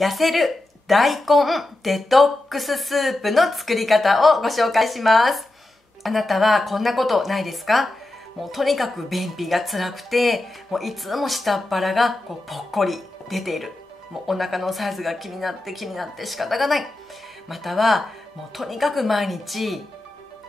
痩せる大根デトックススープの作り方をご紹介します。あなたはこんなことないですか？もうとにかく便秘が辛くてもういつも下っ腹がこうぽっこり出ている。もうお腹のサイズが気になって気になって仕方がない。またはもうとにかく毎日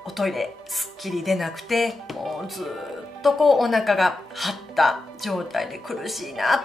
おトイレすっきり出なくてもうずっとこうお腹が張った状態で苦しいな。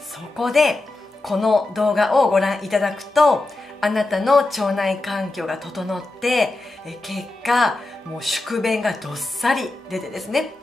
そこでこの動画をご覧いただくとあなたの腸内環境が整って結果もう宿便がどっさり出てですね、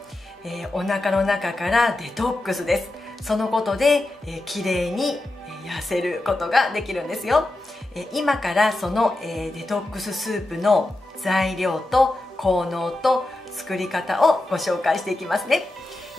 えー、お腹の中からデトックスです。そのことで、えー、きれいに痩せることができるんですよ、えー、今からその、えー、デトックススープの材料と効能と作り方をご紹介していきますね、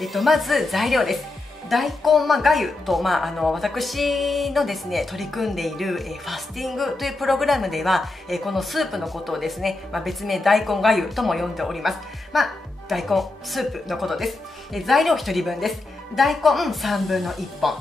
えっと、まず材料です。大根、まあ、がゆと、まあ、あの私のですね取り組んでいる、えー、ファスティングというプログラムでは、えー、このスープのことをですね、まあ、別名大根がゆとも呼んでおります、まあ、大根スープのことです、えー、材料1人分です。大根3分の1本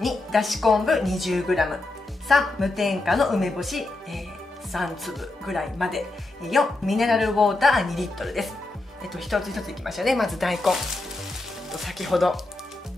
2だし昆布 20g3 無添加の梅干し、えー、3粒ぐらいまで。4ミネラルウォーター2リットルです。えっと一つ一ついきましょうね。まず大根。先ほど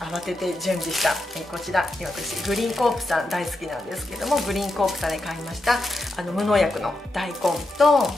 慌てて準備した、えこちら私グリーンコープさん大好きなんですけどもグリーンコープさんで買いました。あの無農薬の大根とあ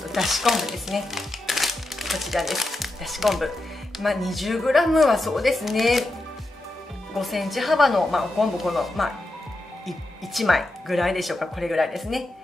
とだし昆布ですね。こちらです。だし昆布。まあ 20g はそうですね。5センチ幅の、まあ、お昆布この、まあ、1枚ぐらいでしょうか。これぐらいですね。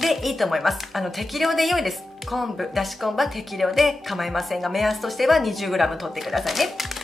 でいいと思います。あの適量で良いです。昆布だし昆布は適量で構いませんが目安としては 20g 取ってくださいね。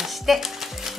そして、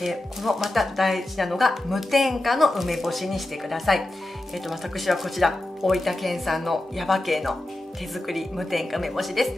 えー、このまた大事なのが無添加の梅干しにしてください、えーと、私はこちら大分県産の耶馬渓の手作り無添加梅干しです。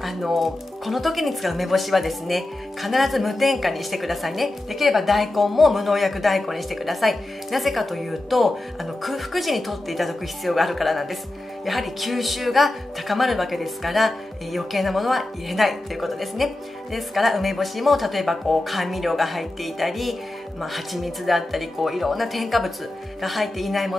あのこの時に使う梅干しはですね必ず無添加にしてくださいね。できれば大根も無農薬大根にしてください。なぜかというとあの空腹時に取っていただく必要があるからなんです。やはり吸収が高まるわけですから、えー、余計なものは入れないということですね。ですから梅干しも例えばこう甘味料が入っていたり、まあ、蜂蜜だったりこういろんな添加物が入っていないも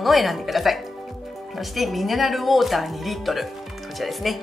のを選んでください。そしてミネラルウォーター2リットル。こちらですね。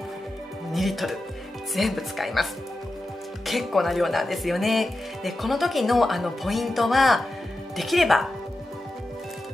2リットル。全部使います。結構な量なんですよね。でこの時のあのポイントはできれば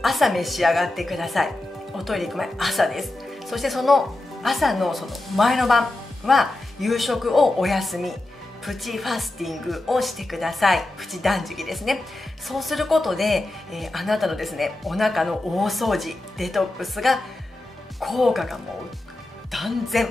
朝召し上がってください。おトイレ行く前朝です。そしてその朝のその前の晩は夕食をお休みプチファスティングをしてください。プチ断食ですね。そうすることで、えー、あなたのですねお腹の大掃除デトックスが効果がもう断然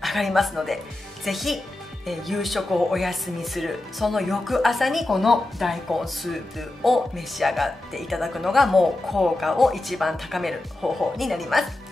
上がりますのでぜひ、えー、夕食をお休みするその翌朝にこの大根スープを召し上がっていただくのがもう効果を一番高める方法になります。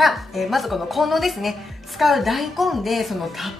さあ、えー、まずこの効能ですね。使う大根でそのたっ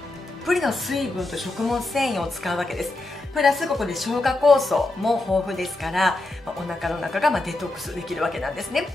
ぷりの水分と食物繊維を使うわけです。プラスここで消化酵素も豊富ですから、まあ、お腹の中がまデトックスできるわけなんですね。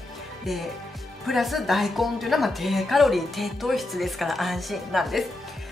でプラス大根というのはま低カロリー低糖質ですから安心なんです。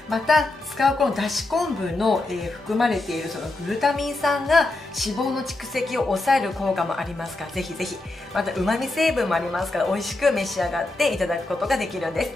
また使うこのだし昆布の、えー、含まれているそのグルタミン酸が脂肪の蓄積を抑える効果もありますからぜひぜひまたうまみ成分もありますから美味しく召し上がっていただくことができるんです。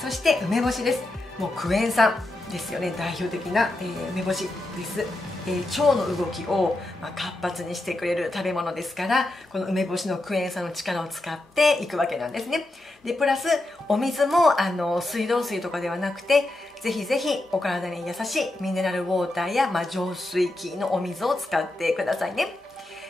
そして梅干しです。もうクエン酸ですよね。代表的な、えー、梅干しです、えー、腸の動きを、まあ、活発にしてくれる食べ物ですからこの梅干しのクエン酸の力を使っていくわけなんですね。でプラスお水もあの水道水とかではなくてぜひぜひお体に優しいミネラルウォーターや、まあ、浄水器のお水を使ってくださいね。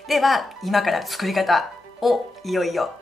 では今から作り方をいよいよ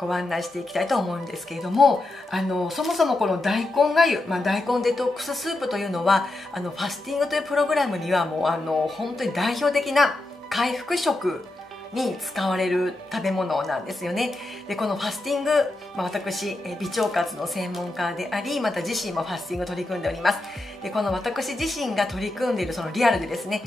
ご案内していきたいと思うんですけれどもあのそもそもこの大根がゆ、まあ、大根デトックススープというのはあのファスティングというプログラムにはもうあの本当に代表的な回復食に使われる食べ物なんですよね。でこのファスティング、まあ、私微腸活の専門家でありまた自身もファスティング取り組んでおります。でこの私自身が取り組んでいるそのリアルでですね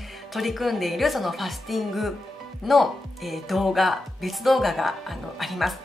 取り組んでいるそのファスティングの、え、動画別動画があのあります。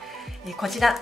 こちら。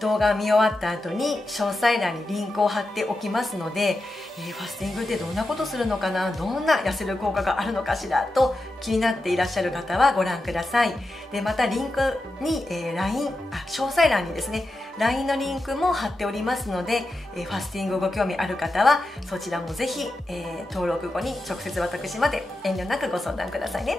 動画を見終わった後に詳細欄にリンクを貼っておきますので、えー、ファスティングってどんなことするのかな？どんな痩せる効果があるのかしら？と気になっていらっしゃる方はご覧ください。でまたリンクに、えー、LINE あ詳細欄にですね LINE のリンクも貼っておりますので、えー、ファスティングご興味ある方はそちらもぜひ、えー、登録後に直接私まで遠慮なくご相談くださいね。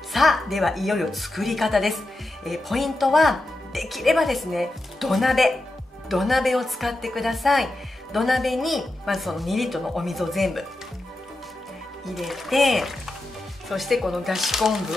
さあではいよいよ作り方です、えポイントはできればですね土鍋土鍋を使ってください。土鍋にまずその2リットルのお水を全部入れてそしてこのだし昆布を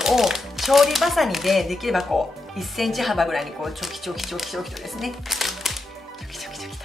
調理ばさみでできればこう1センチ幅ぐらいにこうチョキチョキチョキチョキとですね。チョキチョキチョキと。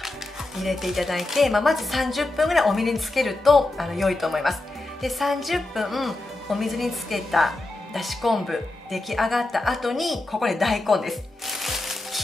入れていただいて、まあ、まず30分ぐらいお水につけるとあの良いと思います。で30分お水につけただし昆布出来上がった後にここで大根です。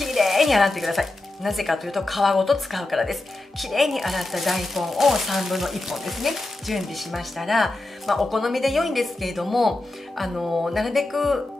きれいに洗ってください。なぜかというと皮ごと使うからです。きれいに洗った大根を3分の1本ですね。準備しましたら、まあ、お好みで良いんですけれどもあのなるべく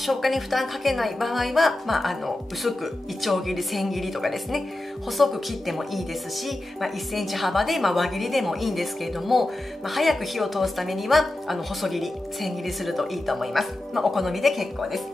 消化に負担かけない場合は、まあ、あの薄くいちょう切り千切りとかですね。細く切ってもいいですし、まあ、1センチ幅で、まあ、輪切りでもいいんですけれども、まあ、早く火を通すためにはあの細切り千切りするといいと思います、まあ、お好みで結構です。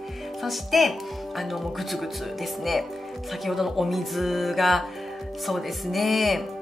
そしてあのもうグツグツですね。先ほどのお水がそうですね。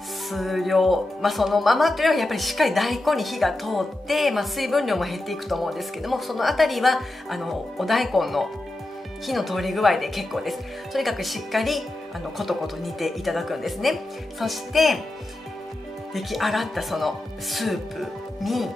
数量、まあ、そのままというよりはやっぱりしっかり大根に火が通って、まあ、水分量も減っていくと思うんですけどもその辺りはあのお大根の火の通り具合で結構です。とにかくしっかりあのコトコト煮ていただくんですね。そして出来上がったそのスープに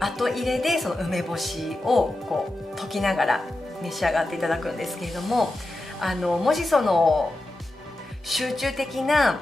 後入れでその梅干しをこう溶きながら召し上がっていただくんですけれどもあのもしその集中的な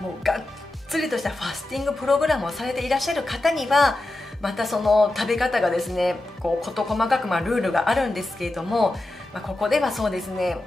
もうがっつりとしたファスティングプログラムをされていらっしゃる方にはまたその食べ方がですねこう事細かくまあルールがあるんですけれども、まあ、ここではそうですね、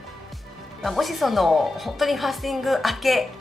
まあ、もしその本当にファスティング明け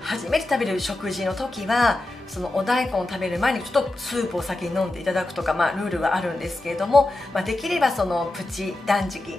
初めて食べる食事の時はそのお大根を食べる前にちょっとスープを先に飲んでいただくとか、まあ、ルールはあるんですけれども、まあ、できればそのプチ断食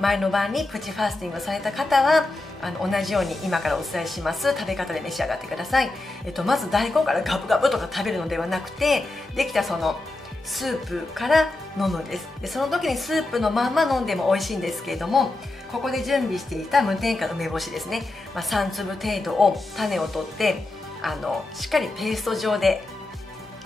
前の晩にプチファースティングされた方はあの同じように今からお伝えします。食べ方で召し上がってください、えっと、まず大根からガブガブとか食べるのではなくてできたそのスープから飲むんです。でその時にスープのまんま飲んでも美味しいんですけれどもここで準備していた無添加の梅干しですね、まあ、3粒程度を種を取ってあのしっかりペースト状で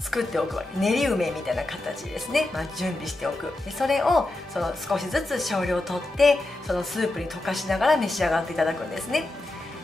作っておくわけ練り梅みたいな形ですね、まあ、準備しておく。でそれをその少しずつ少量取ってそのスープに溶かしながら召し上がっていただくんですね。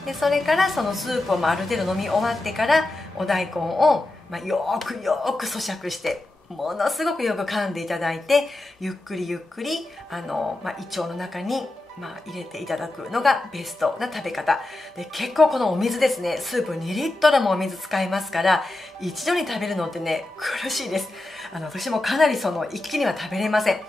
でそれからそのスープをある程度飲み終わってからお大根をまあよくよく咀嚼してものすごくよく噛んでいただいてゆっくりゆっくりあの、まあ、胃腸の中にまあ、入れていただくのがベストな食べ方。で結構このお水ですねスープ2リットルもお水使いますから一度に食べるのってね苦しいです。あの私もかなりその一気には食べれません。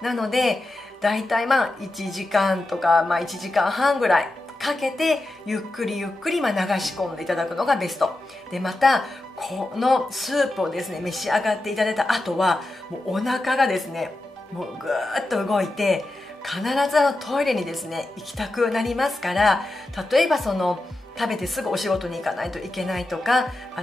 なので大体まあ1時間とか、まあ、1時間半ぐらいかけてゆっくりゆっくりま流し込んでいただくのがベスト。でまたこのスープをですね召し上がっていただいた後はもうお腹がですねもうぐーっと動いて必ずあのトイレにですね行きたくなりますから例えばその食べてすぐお仕事に行かないといけないとかあ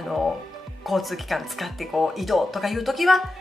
の交通機関使ってこう移動とかいう時は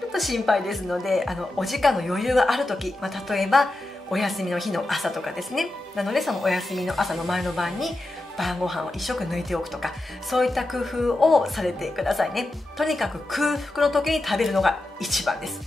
ちょっと心配ですのであのお時間の余裕がある時、まあ、例えばお休みの日の朝とかですね。なのでそのお休みの朝の前の晩に晩ご飯を一食抜いておくとかそういった工夫をされてくださいね。とにかく空腹の時に食べるのが一番です。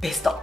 ベスト。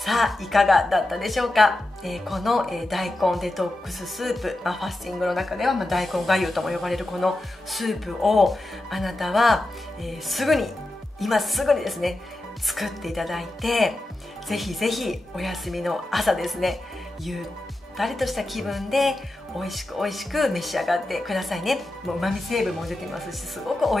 さあいかがだったでしょうか、えー、この、えー、大根デトックススープ、まあ、ファスティングの中では、まあ、大根がゆとも呼ばれるこのスープをあなたは、えー、すぐに今すぐにですね作っていただいてぜひぜひお休みの朝ですねゆったりとした気分で美味しく美味しく召し上がってくださいね。もううまみ成分も出てますしすごく美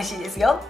味しいですよ。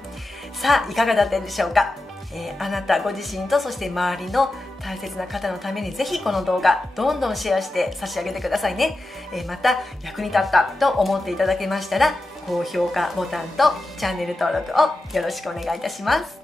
さあいかがだったでしょうか？えー、あなたご自身とそして周りの大切な方のためにぜひこの動画どんどんシェアして差し上げてくださいね、えー、また役に立ったと思っていただけましたら高評価ボタンとチャンネル登録をよろしくお願いいたします。